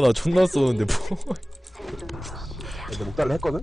나 존나 쏘는데 뭐 내가 목달을 했거든?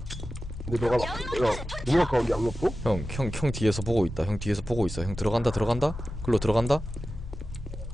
근데 너가 막 내가 너무 가까운데 양옆으로? 형, 형, 형 뒤에서 보고 있다. 형 뒤에서 보고 있어. 형 들어간다, 들어간다. 글로 들어간다.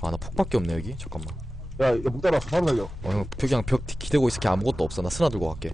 아, 나 폭밖에 없네 여기. 잠깐만. 야, 야 목달 왔어 사람 살려 어, 형 벽이랑 벽 기- 기대고 있을 게 아무것도 없어. 나 스나 들고 갈게.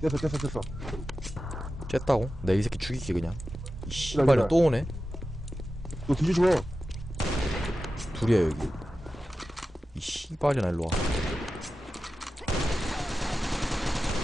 됐어 됐어 됐어 쬐다고? 내 이 새끼 죽일게 그냥. 이 씨발이. 또 오네. 너 뒤조심해 둘이야 여기. 이 씨발이나 일로 와.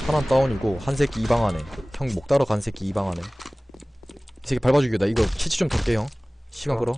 하나 다운이고 한 새끼 이방 안에. 형 목 따러 간 새끼 이방 안에. 이 새끼 밟아 죽여. 나 이거 치치 좀 덜게 형. 시간 어. 끌어.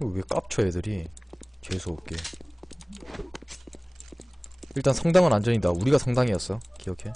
어, 왜 깝쳐 애들이 재수없게 일단 성당은 안전이다 우리가 성당이었어 기억해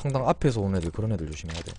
성당 앞에서 온 애들 그런 애들 조심해야 돼.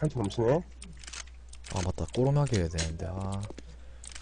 파이팅 넘치네. 아 맞다. 꼬롬하게 해야 되는데. 아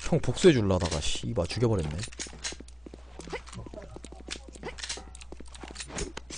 형 복수해 줄라다가 씨바 죽여버렸네.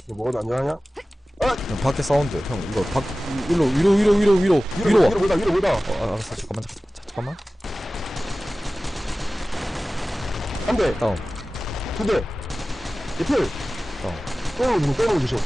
너 뭐가 안녕하냐? 형 밖에 사운드. 형 이거 밖 위로 위로 위로 위로 위로 위로 와. 위로 보다 위로 보다 어, 알았어. 잠깐만 잠깐만 잠깐만 한대. 다운 두대 또 조심 또 조심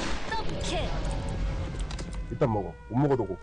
일단 먹어 못 먹어도 고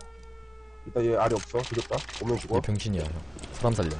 일단 얘 알이 없어 죽였다 오면 죽어 얘 병신이야 형 사람 살려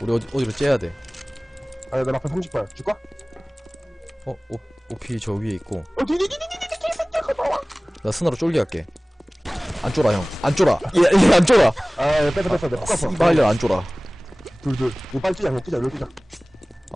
우리 어디, 어디로 째야 돼 아니 나 앞에 30발 줄까? 어? 오, 오피 저 위에 있고 어 개새끼야 와나 스나로 쫄게 할게 안 쫄아 형 안 쫄아 얘안 쫄아 아 뺐어 뺐어 내가 아, poka어 씨발려 안 쫄아 둘 둘 이거 빨리 뛰자 그냥 뛰자 이리 뛰자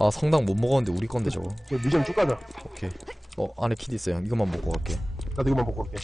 아 성당 못 먹었는데 우리 건데 저거 그냥 뮤지엄 쭉 가자 오케이 어 안에 키드 있어 형 이것만 먹고 갈게 나도 이거만 먹고 갈게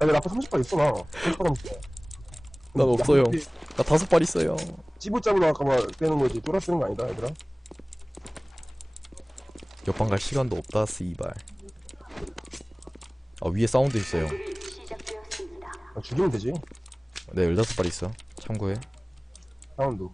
야, 내 앞에 30발 있어, 나. 30발 남았어. 난 없어요. 나 다섯 발 있어요 찌부 짜고 나갈까봐 빼는 거지. 쫄아 쓰는 거 아니다, 얘들아. 옆방 갈 시간도 없다 씨발 아 위에 사운드 있어요 아, 죽이면 되지. 네 열다섯 발 있어 참고해 사운드.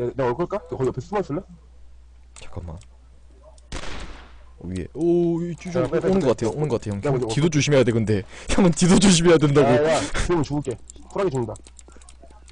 야, 내가 올 걸까? 너 거기 옆에 숨어 있을래? 잠깐만 위에 오이 쭈쭈 야, 빨리, 빨리, 오는 거 빨리. 같아요 오는 거 같아요 형 야, 먼저 뒤도 조심해야 돼 근데 형은 뒤도 조심해야 된다고 야, 야, 죽으면 죽을게. 쿨하게 죽는다.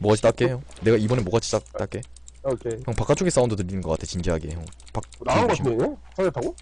뭐가지 닦게 형 내가 이번에 뭐가지 닦, 닦게 야, 오케이. 형 바깥쪽에 사운드 들리는 거 같아 진지하게 형 밖, 나간 거. 같은데, 얘네? 사제 타고?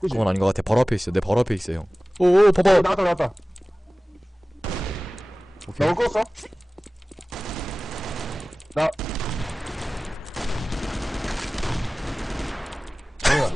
그지? 그건 아닌 것 같아 바로 앞에 있어 내 바로 앞에 있어 형 오오 봐봐 어, 나왔다, 나왔다. 오케이 나올 껐어? 나.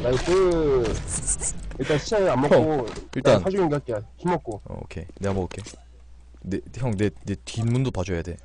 나이스. 일단 시야에 안 먹고. 일단 사주경 갈게. 힘 먹고. 어, 오케이 내가 먹을게 내형내 내 뒷문도 봐줘야 돼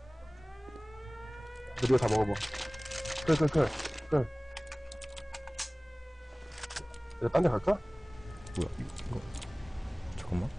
드디어 다 먹어봐. 클, 클. 내가 딴 데 갈까? 뭐야 이거 잠깐만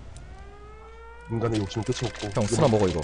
인간의 욕심 끝이 없고. 형 스나 먹어 이거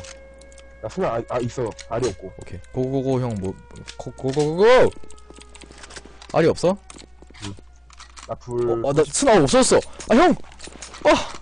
나 스나, 아, 아, 있어. 알이 없고. 오케이 고고고 형뭐 고고고고 알이 없어? 나 불. 어, 아, 나 스나 없었어 아 형! 아!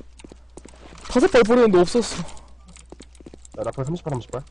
다섯 발 버렸는데 없었어 야, 라플 30발, 30발.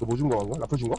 너 뭐 준 거야, 그거? 라플 준 거야?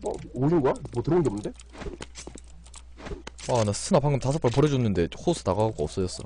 뭐, 뭐준 거야? 뭐 들어온 게 없는데? 아 나 스나 방금 다섯 발 버려줬는데 호스 나가고 없어졌어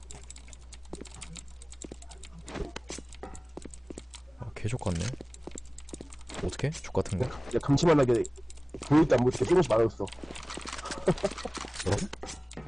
아 개족 같네 어떻게? 족 같은 거? 야, 감칠만 하게 보일 때 안 보일 때 조금씩 맞았어.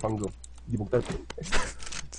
방금. 네 목달 때.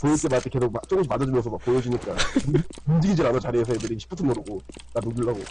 보일 때 맞을 때 계속 막 조금씩 맞아주면서 막 보여주니까. 움직이질 않아, 자리에서 애들이 시프트 모르고. 나 녹이려고.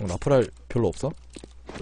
형 라프랄 별로 없어?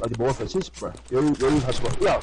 아직 먹었어, 70발. 여유, 여유 40발. 야!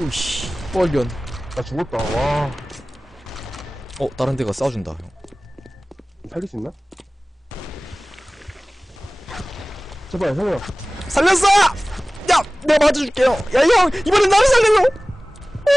오이씨 뻘련 나 죽었다. 와. 어 다른 데가 쏴준다 형 살릴 수 있나? 제발, 형이야. 살렸어! 야! 내가 맞아줄게요 야 형! 이번엔 나를 살려요! 어!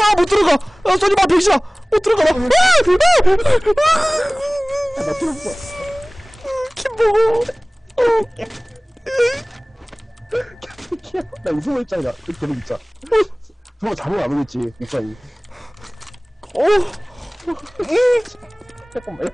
아! 못 들어가! 아 쏘지마 병신아! 못 들어가 나! 아! 아! 야, 나 필요 없어. 김보고! 나 웃음을 있잖아. 이렇게 계속 있자. 정말 잠을 안 오겠지, 목사님. 어! 잠깐만.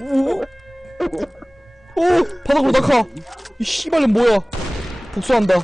오! 오! 바닥으로 낙하! 이 씨발년 뭐야! 복수한다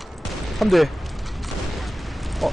한 대. 어.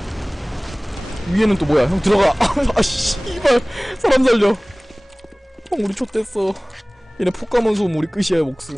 위에는 또 뭐야 형 들어가 아 씨발 사람 살려 형 우리 좆됐어 얘네 폭가면서 오면 우리 끝이야 목숨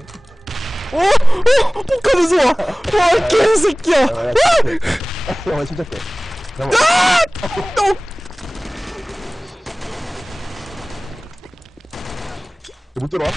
어? 어? 폭가면서 와! 와 개새끼야 야, 야, 야, 침착해. 야, 너못 들어와?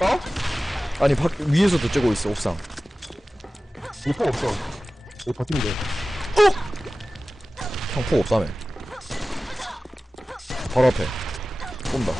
어? 아니 밖 위에서도 쬐고 있어 옥상 폭 없어. 이거 버티면 돼. 형폭 없다며 바로 앞에 쏜다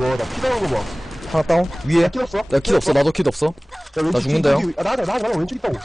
와, 나 피당한 거 봐. 하나 다운 위에 킬 없어? 나킷 없어 나도 kit야 없어 왼쪽 나 죽는다요? 뒤, 뒤, 아, 나가, 나가, 나가, 왼쪽 있다고.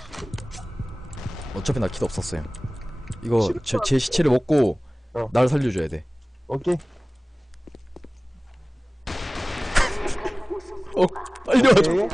어차피 나킷 없었어요 이거. 제, 제 시체를 먹고 어. 날 살려줘야 돼 오케이. 어, 빨리 와줘 오케이.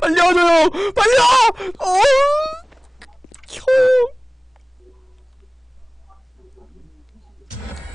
빨리 와줘요 빨리 와 어, 형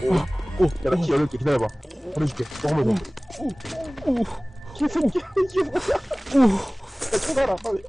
오, 오, 야, 나키 열릴게. 기다려봐. 보내줄게. 조금만 더. 오, 개새끼야, 이게 뭐야. 야, 쳐가라, 빨리.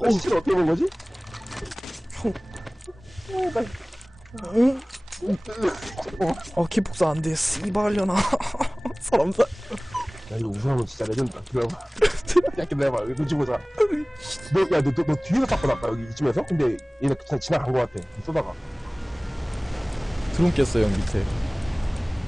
나 시체를 어떻게 본 거지? 형. 어, 나, 응? 어, 키폭사 안 돼. 씨발려나. 사람 살. 야, 이거 우승하면 진짜 레전드다. 기다려봐. 야, 기다려봐. 여기 눈치 보자. 너, 야, 너, 너, 너 뒤에서 쐈거든, 아까 여기 이쯤에서? 근데 얘네 그냥 지나간 거 같아. 쏘다가. 드론 깼어, 형 밑에.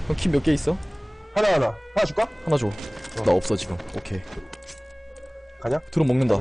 형키몇개 있어? 하나, 하나. 하나 줄까? 하나 줘. 나 없어, 지금. 오케이. 가냐? 드론 먹는다.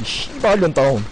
이 씨발 년 다운.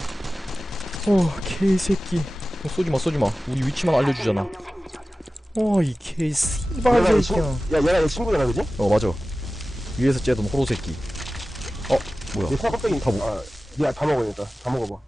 어, 개새끼. 어, 쏘지 마, 쏘지 마. 우리 위치만 알려주잖아. 어, 이개 얘가 씨발 내 새끼야. 친구, 야, 얘가 내 친구잖아, 그지? 어, 맞아. 위에서 째던 호로 새끼. 어, 뭐야? 얘 사과백이 다 먹- 아, 얘다 먹으니까. 다 먹어봐.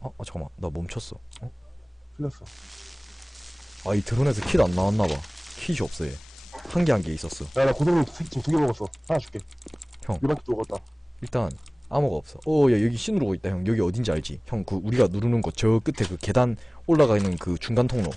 어, 아, 잠깐만. 나 멈췄어. 어? 틀렸어. 아, 이 드론에서 킷 안 나왔나봐. 킷이 없어, 얘. 한 개 한 개 있었어. 야, 나 고등님 지금 두 개 먹었어. 하나 줄게. 형. 일반 키도 먹었다. 일단, 암호가 없어. 어, 야, 여기 신 누르고 있다, 형. 여기 어딘지 알지? 형, 그, 우리가 누르는 거, 저 끝에 그 계단 올라가 있는 그 중간 통로.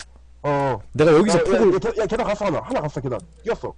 어. 내가 여기서 야, 폭을, 야, 야, 야, 계단 갔어, 하나. 하나 갔어, 계단. 뛰었어.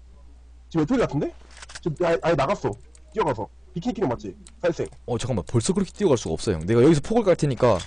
지금 외톨이 같은데? 지금 아예, 아예 나갔어. 뛰어가서. 비키니키는 맞지? 살색. 어, 잠깐만. 벌써 그렇게 뛰어갈 수가 없어, 형. 내가 여기서 폭을 깔 테니까,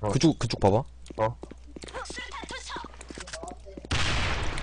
어. 그쪽, 그쪽 봐봐. 어.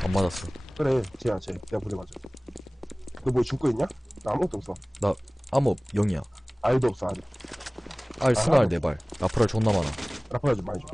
안 맞았어. 그래, 쟤야, 쟤. 내가 보내 맞아. 너뭐 줄 거 있냐? 나 아무것도 없어. 암호 0이야. 알도 없어, 알. 알, 스나 아. 알, 네발. 라프랄 존나 많아. 라파라 좀 많이 줘.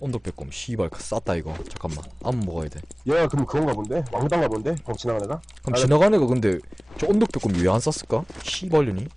언덕 백곰, 씨발, 쌌다, 이거. 잠깐만. 암호 먹어야 돼. 얘가 그럼 그건가 본데? 왕당가 본데? 방 지나간 애가? 그럼 아, 지나간 애가 근데, 저 언덕 백곰 왜 안 쌌을까? 씨발년이.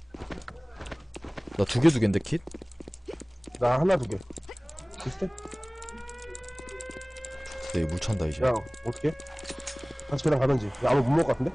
나 두 개 두 개인데, 킷? 나 하나 두 개. 비슷해? 네, 물 찬다, 이제. 야, 어떻게? 같이 계단 가든지. 야, 아무 못 먹을 것 같은데?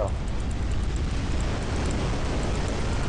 야.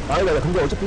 아니다, 야, 근데 어차피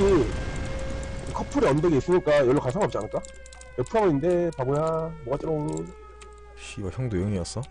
커플의 언덕에 있으니까 여기로 갈 상관없지 않을까? 여기 프라모인데 바보야 뭐가 찌롱 씨발, 형도 0이었어?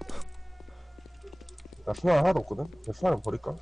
나 수나 하나도 없거든? 야, 수나는 버릴까?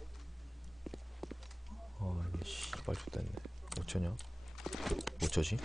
아, 이게 씨발 좋됐네. 어쩌냐? 어쩌지?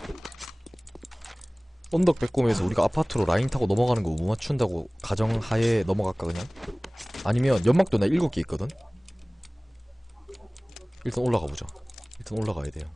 언덕 백곰에서 우리가 아파트로 라인 타고 넘어가는 거 못 맞춘다고 가정하에 넘어갈까 그냥? 아니면 연막도 나 7개 있거든? 일단 올라가 보자. 일단 올라가야 돼요.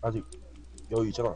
아직 여유 있잖아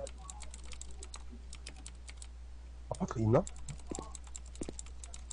아파트 있나?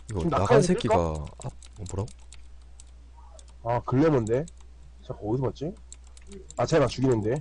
이거 지금 나간 새끼가 앞 어, 뭐라고? 아 글래머인데 잠깐 어디서 봤지? 아 쟤가 죽이는데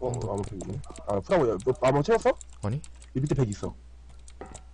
어 아무튼 있네 아 프라모야 너 아무 채웠어? 아니? 이 밑에 백 있어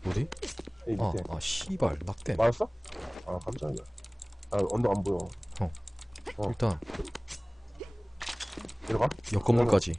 어디? 이 아, 밑에 아 씨발 낙댐. 맞았어? 아 깜짝이야 아 언덕 안 보여 어. 일단 내려가? 옆 건물까지.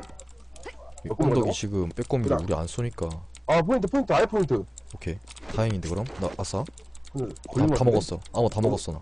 옆 건물 언덕이 가고? 지금 그래. 우리 안 쏘니까 아 포인트 포인트 아예 포인트 오케이. 다행인데 그럼? 나 아싸. 다, 걸린 거 다? 먹었어. 아무 다 먹었어 나.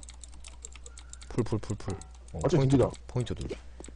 풀 풀 풀 풀. 어, 어차피 포인트 둘이다. 포인트 둘.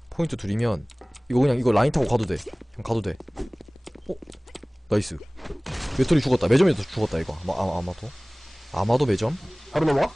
포인트 둘이면 이거 그냥 이거 라인 타고 가도 돼. 형 가도 돼. 어? 나이스. 외톨이 죽었다. 매점에도 죽었다 이거. 아마 아, 아마도. 아마도 매점? 바로 넘어와?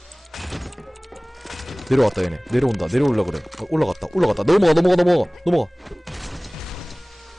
내려왔다 얘네. 내려온다. 내려올라 그래. 어, 올라갔다. 올라갔다. 넘어가 넘어가 넘어가 넘어가.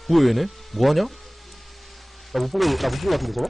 뭐야 얘네? 뭐하냐? 나못 보고 나못 본거 같은데 저거?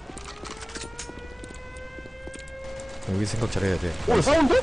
여기 생각 잘해야 돼. 오 싸운데?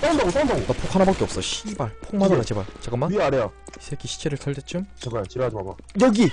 싸운다고 싸운다고 나 폭 하나밖에 없어. 씨발. 폭 맞아라 제발. 잠깐만. 위에 아래야 이 새끼 시체를 털 때쯤. 제발 지랄하지 마봐 여기.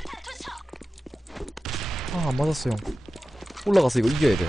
아 안 맞았어 형. 올라가서 이거 이겨야 돼.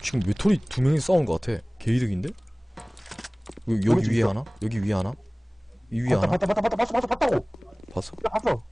지금 외톨이 두 명이 싸운 것 같아. 개이득인데? 여기, 여기 위에 있어. 하나? 여기 위에 하나? 이 위에 하나? 봤다 봤다 봤다 봤어 봤어 봤다고 봤어? 야 봤어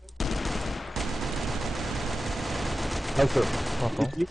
나이스. 이-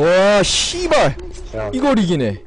와 씨발. 야 이걸 이기네.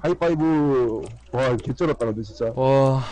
하이파이브 와 개쩔었다 근데 진짜 와.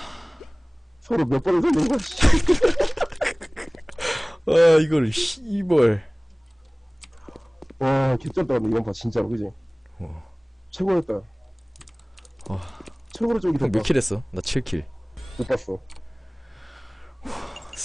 서로 몇 번을 살린 거야 씨. 아 이걸 씨발. 와 근데 이번 판 진짜로 그지? 어. 최고였다 와. 최고로 형 쫄깃했다 몇킬 했어? 나 7킬. 못 봤어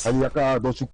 아니 약간 너 죽,